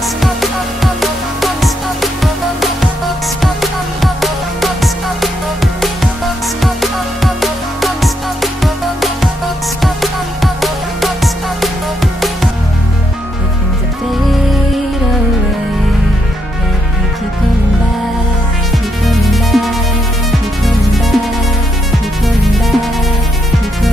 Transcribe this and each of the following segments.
box.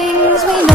things we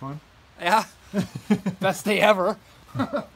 fun? Yeah. Best day ever.